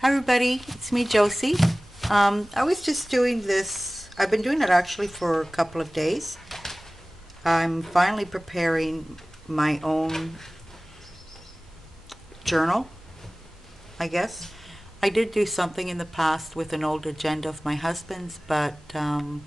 Hi everybody, it's me Josie. Um, I was just doing this, I've been doing it actually for a couple of days. I'm finally preparing my own journal, I guess. I did do something in the past with an old agenda of my husband's, but um,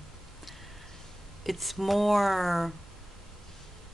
it's more,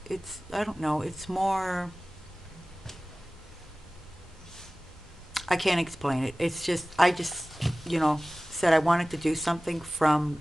it's, I don't know, it's more I can't explain it. It's just, I just, you know, said I wanted to do something from,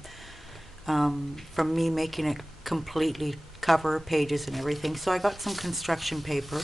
um, from me making it completely cover pages and everything. So I got some construction paper.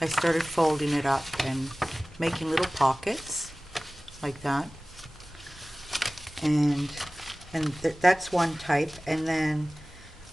I started folding it up and making little pockets like that. And, and th- that's one type. And then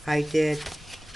I did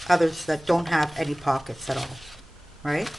others that don't have any pockets at all, right?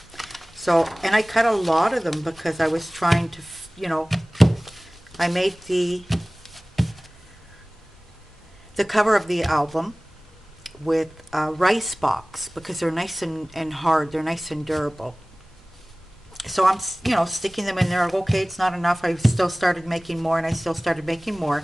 So, and I cut a lot of them because I was trying to, you know, I made the, the cover of the album with a rice box because they're nice and, and hard, they're nice and durable. So I'm, you know, sticking them in there, okay, it's not enough, I still started making more and I still started making more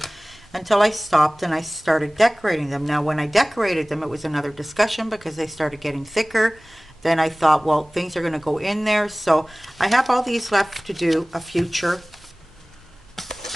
until I stopped and I started decorating them. Now, when I decorated them, it was another discussion because they started getting thicker. Then I thought, well, things are going to go in there. So I have all these left to do a future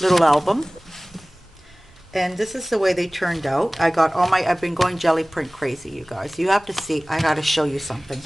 little album. And this is the way they turned out. I got all my, I've been going jelly print crazy, you guys. You have to see, I got to show you something.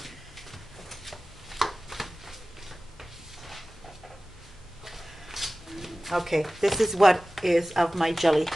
Okay, this is what is of my jelly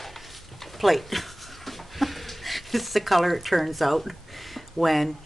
plate. this is the color it turns out when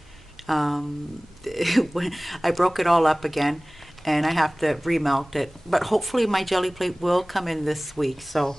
um, I broke it all up again and I have to remelt it. But hopefully my jelly plate will come in this week. So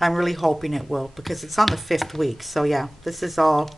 I'm really hoping it will because it's on the fifth week. So yeah, this is all.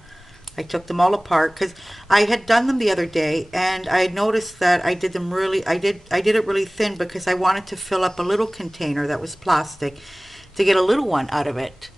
I took them all apart because I had done them the other day and I noticed that I did them really, I did, I did it really thin because I wanted to fill up a little container that was plastic to get a little one out of it.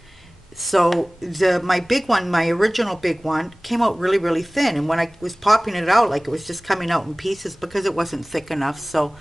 So the, my big one, my original big one came out really, really thin. And when I was popping it out, like it was just coming out in pieces because it wasn't thick enough. So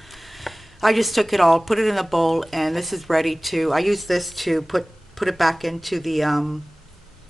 I just took it all, put it in a bowl and this is ready to, I use this to put, put it back into the, um,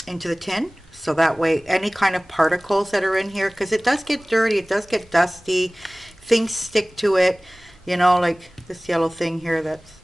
into the tin. So that way, any kind of particles that are in here, because it does get dirty, it does get dusty, things stick to it, you know, like this yellow thing here that's,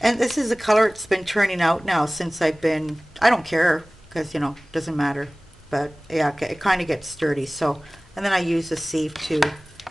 and this is the color it's been turning out now since I've been, I don't care, because, you know, doesn't matter. But yeah, it kind of gets dirty, so, and then I use a sieve to,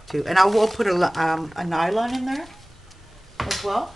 to, and I will put a, um, a nylon in there as well.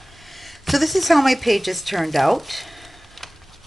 So this is how my pages turned out.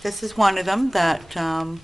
This is one of them that, um,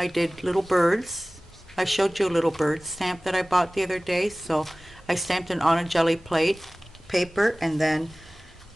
I did little birds. I showed you a little bird stamp that I bought the other day. So I stamped it on a jelly plate paper and then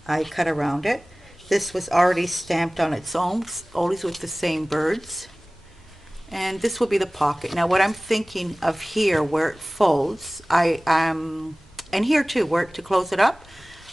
I cut around it. This was already stamped on its own, always with the same birds. And this will be the pocket. Now what I'm thinking of here where it folds, I um and here too, where to close it up,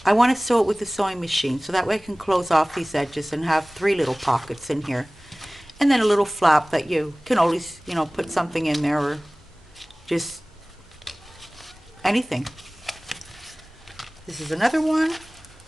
I want to sew it with the sewing machine so that way I can close off these edges and have three little pockets in here. And then a little flap that you can always, you know, put something in there or just anything. This is another one.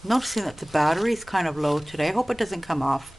Noticing that the battery is kind of low today. I hope it doesn't come off.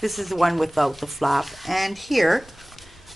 This is the one without the flap. And here,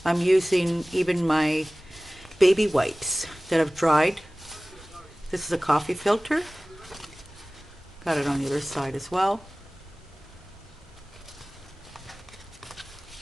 I'm using even my baby wipes that I've dried. This is a coffee filter. Got it on the other side as well.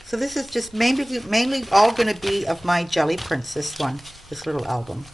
So this is just mainly, mainly all going to be of my Gelli prints, this one, this little album.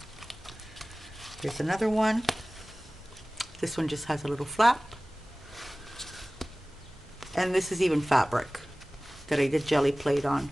Here's another one. This one just has a little flap. And this is even fabric that I did jelly plate on.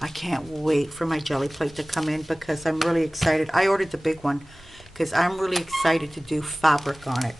I can't wait for my jelly plate to come in because I'm really excited. I ordered the big one because I'm really excited to do fabric on it.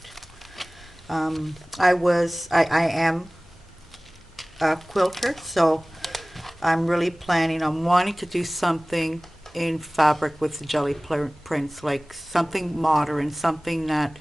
Um, I was, I, I am a quilter, so I'm really planning on wanting to do something in fabric with the jelly prints, like something modern, something that,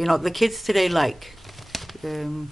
you know, the kids today like. Um,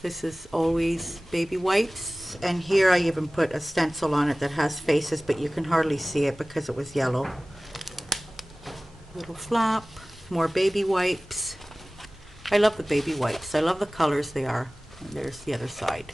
this is always baby wipes, and here I even put a stencil on it that has faces, but you can hardly see it because it was yellow. Little flap, more baby wipes. I love the baby wipes. I love the colors they are. And there's the other side.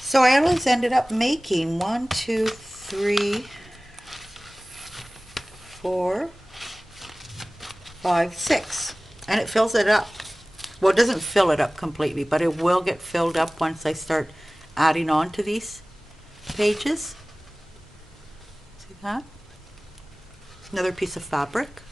So I always ended up making one, two, three, four, five, six. And it fills it up. Well, it doesn't fill it up completely, but it will get filled up once I start adding on to these pages. See that? Another piece of fabric.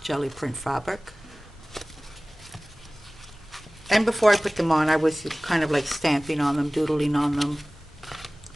Jelly print fabric. And before I put them on, I was kind of like stamping on them, doodling on them,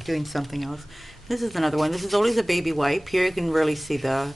doing something else. This is another one. This is always a baby wipe. Here you can really see the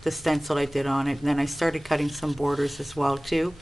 the stencil I did on it. And then I started cutting some borders as well too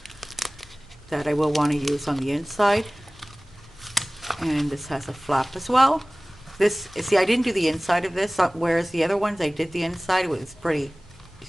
that I will want to use on the inside. And this has a flap as well. This, see, I didn't do the inside of this, uh, whereas the other ones I did the inside. It was pretty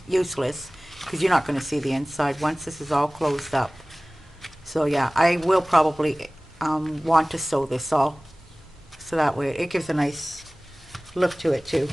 useless because you're not going to see the inside once this is all closed up. So yeah, I will probably um, want to sew this all. So that way it gives a nice look to it too.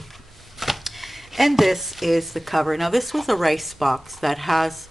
And this is the cover. Now this was a rice box that has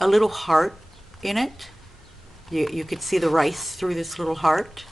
a little heart in it. You, you could see the rice through this little heart.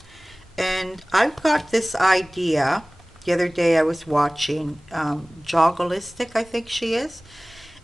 And I've got this idea. The other day I was watching um, Joggleistic, I think she is.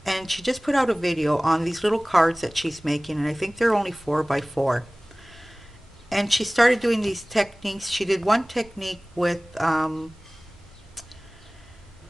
And she just put out a video on these little cards that she's making. And I think they're only four by four. And she started doing these techniques. She did one technique with um,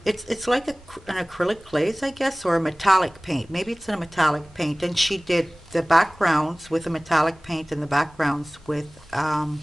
it's it's like a, an acrylic glaze, I guess, or a metallic paint. Maybe it's a metallic paint. And she did the backgrounds with a metallic paint and the backgrounds with, um,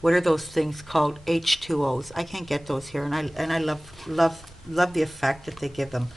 what are those things called? H2Os. I can't get those here, and I and I love love love the effect that they give them.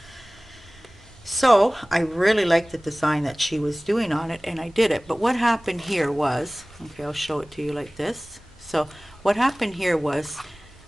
So I really liked the design that she was doing on it, and I did it. But what happened here was, okay, I'll show it to you like this. So what happened here was,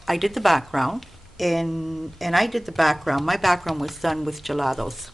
I did the background and and I did the background. My background was done with gelatos.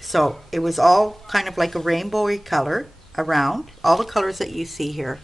So it was all kind of like a rainbowy color around, all the colors that you see here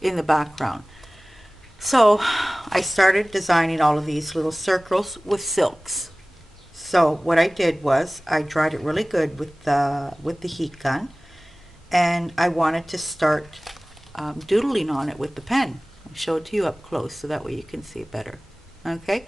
in the background. So I started designing all of these little circles with silks. So what I did was I dried it really good with the with the heat gun and I wanted to start um, doodling on it with the pen. I'll show it to you up close so that way you can see it better. Okay,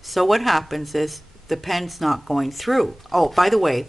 so what happens is the pen's not going through. Oh, by the way,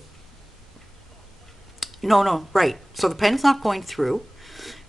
no, no, right. So the pen's not going through.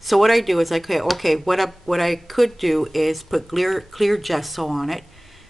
So what I do is, I okay, okay, what I, what I could do is put clear, clear gesso on it,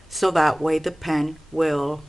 so that way the pen will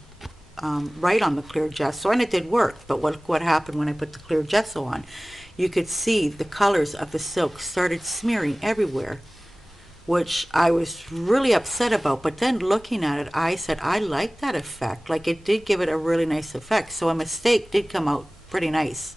um, write on the clear gesso, and it did work. But what, what happened when I put the clear gesso on? You could see the colors of the silk started smearing everywhere which I was really upset about. But then looking at it, I said, I like that effect. Like it did give it a really nice effect. So a mistake did come out pretty nice.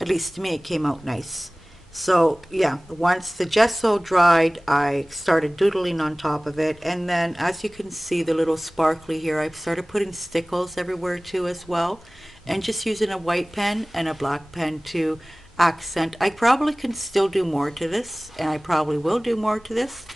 At least to me, it came out nice. So yeah, once the gesso dried, I started doodling on top of it. And then as you can see the little sparkly here, I've started putting stickles everywhere too as well. And just using a white pen and a black pen to accent. I probably can still do more to this, and I probably will do more to this.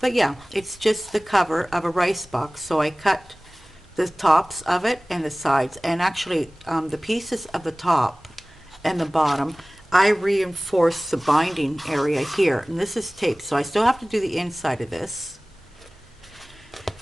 But yeah, it's just the cover of a rice box. So I cut the tops of it and the sides. And actually, um, the pieces of the top and the bottom, I reinforce the binding area here. And this is tape, so I still have to do the inside of this.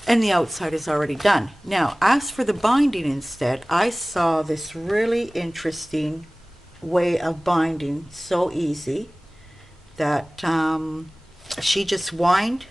And the outside is already done. Now, as for the binding instead, I saw this really interesting way of binding so easy that um, she just wind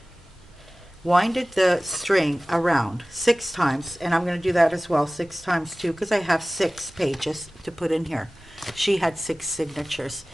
winded the string around six times and I'm going to do that as well six times too because I have six pages to put in here. She had six signatures.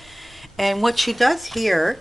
And what she does here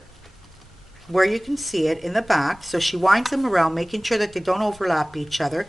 where you can see it in the back so she winds them around making sure that they don't overlap each other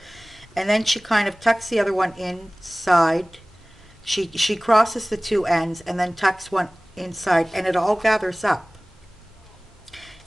and then she kind of tucks the other one inside she, she crosses the two ends and then tucks one inside and it all gathers up.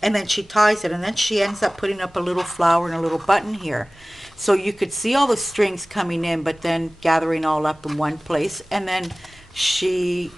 And then she ties it and then she ends up putting up a little flower and a little button here. So you could see all the strings coming in but then gathering all up in one place. And then she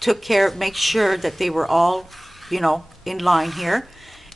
took care, make sure that they were all, you know, in line here.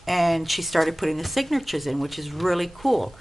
And she started putting the signatures in, which is really cool.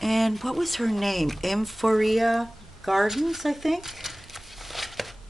And what was her name? Emphoria Gardens, I think?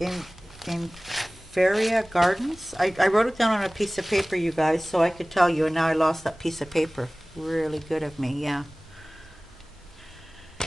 In, Emphoria Gardens? I, I wrote it down on a piece of paper, you guys, so I could tell you, and now I lost that piece of paper. Really good of me, yeah.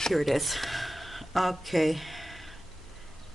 Here it is. Okay.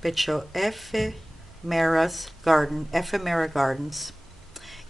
Bicho Ephemera's Garden, Ephemera Gardens.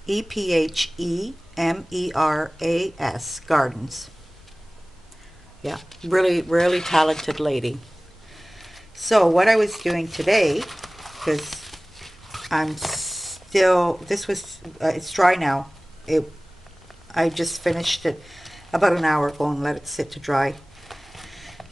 E P H E M E R A S Gardens. Yeah, really, really talented lady. So what I was doing today, because I'm still, this was, uh, it's dry now. It, I just finished it about an hour ago and let it sit to dry.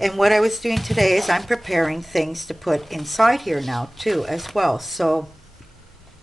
And what I was doing today is I'm preparing things to put inside here now too as well. So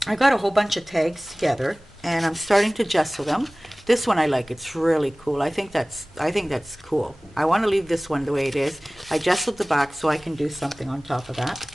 I got a whole bunch of tags together and I'm starting to gesso them. This one I like, it's really cool. I think that's, I think that's cool. I want to leave this one the way it is. I gessoed the back so I can do something on top of that.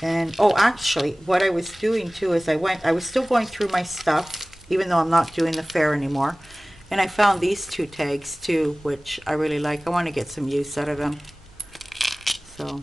And, oh, actually, what I was doing too is I went, I was still going through my stuff, even though I'm not doing the fair anymore. And I found these two tags too, which I really like. I want to get some use out of them. So,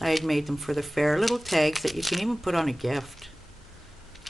I had made them for the fair. Little tags that you can even put on a gift.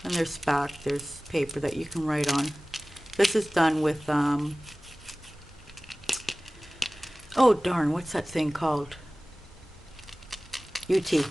And there's back, there's paper that you can write on. This is done with, um, oh darn, what's that thing called? UTEE.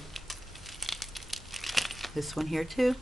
This one here too,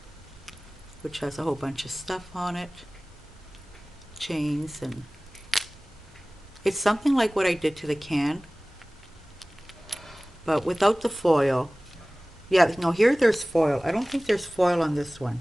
which has a whole bunch of stuff on it. Chains and it's something like what I did to the can, but without the foil. Yeah, no, here there's foil. I don't think there's foil on this one.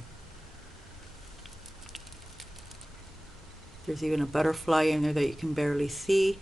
There's even a butterfly in there that you can barely see.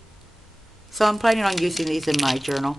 So I'm planning on using these in my journal.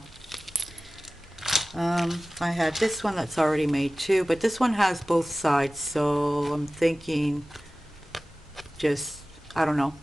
Um, I had this one that's already made too, but this one has both sides, so I'm thinking just, I don't know.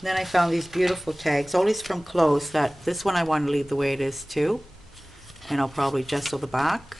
Then I found these beautiful tags, these from Clothes, that this one I want to leave the way it is too. And I'll probably gesso the back.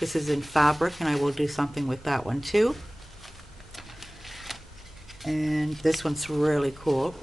This is in fabric and I will do something with that one too. And this one's really cool.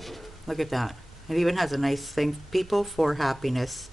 Look at that. It even has a nice thing, People for Happiness,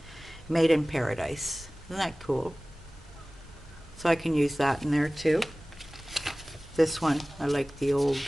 made in paradise. Isn't that cool? So I can use that in there too. This one, I like the old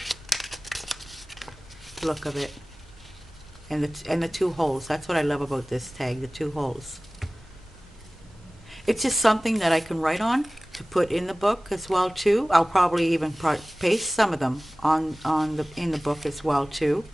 look of it. And the, and the two holes. That's what I love about this tag, the two holes. It's just something that I can write on to put in the book as well too. I'll probably even paste some of them on on the in the book as well too.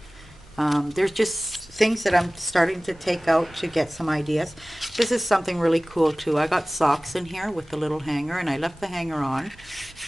Um, there's just things that I'm starting to take out to get some ideas. This is something really cool too. I got socks in here with the little hanger and I left the hanger on.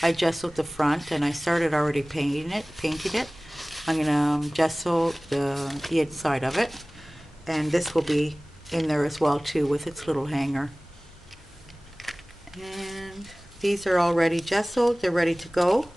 I gessoed the front and I started already painting it. Painting it. I'm gonna um, gesso the, the inside of it, and this will be in there as well too with its little hanger. And these are already gessoed, they're ready to go.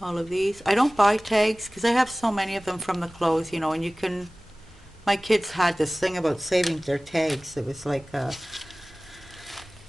All of these. I don't buy tags because I have so many of them from the clothes, you know, and you can, my kids had this thing about saving their tags. It was like, uh,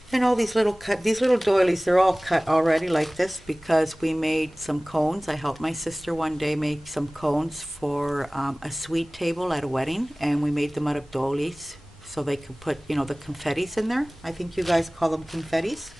and all these little cut, these little doilies, they're all cut already like this because we made some cones. I helped my sister one day make some cones for um, a sweet table at a wedding, and we made them out of doilies so they could put, you know, the confettis in there. I think you guys call them confettis.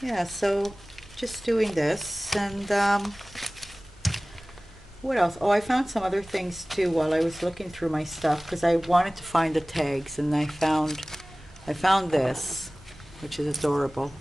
Yeah, so just doing this and um, what else? Oh, I found some other things too while I was looking through my stuff because I wanted to find the tags and I found I found this, which is adorable.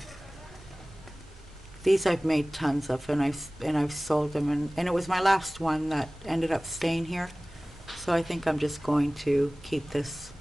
These I've made tons of and I've and I've sold them and, and it was my last one that ended up staying here. So I think I'm just going to keep this.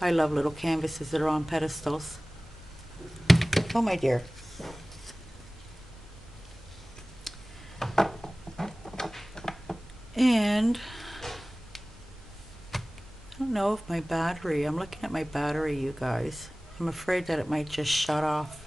I love little canvases that are on pedestals. Oh my dear. And I don't know if my battery, I'm looking at my battery, you guys. I'm afraid that it might just shut off.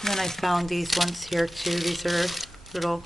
And then I found these ones here too. These are little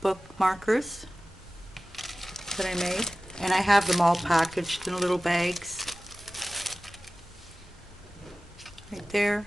book markers that I made. And I have them all packaged in little bags. Right there.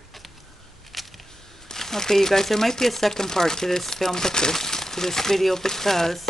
Okay, you guys, there might be a second part to this film, because, to this video, because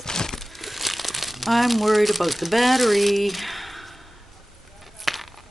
I'm worried about the battery.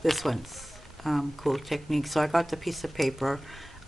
This one's um, Cool Technique. So I got the piece of paper,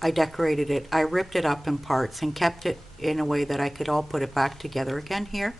I decorated it, I ripped it up in parts and kept it in a way that I could all put it back together again here.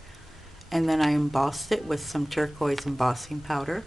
And then I embossed it with some turquoise embossing powder.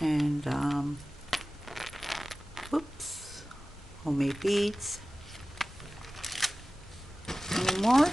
And, um, whoops, homemade beads. Any more?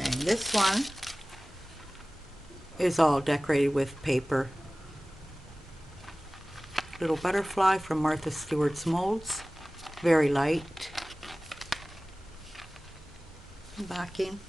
And this one is all decorated with paper. Little butterfly from Martha Stewart's molds. Very light. Backing.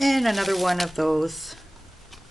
And another one of those.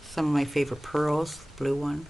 Some of my favorite pearls. Blue one.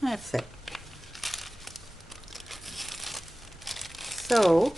That's it. So,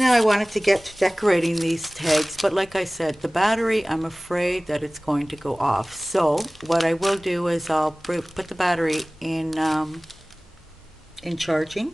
now I wanted to get to decorating these tags, but like I said, the battery, I'm afraid that it's going to go off. So, what I will do is I'll put the battery in, um, in charging,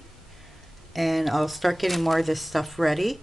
and I'll start getting more of this stuff ready,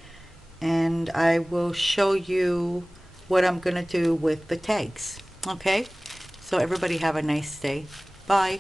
and I will show you what I'm going to do with the tags, okay? So everybody have a nice day. Bye.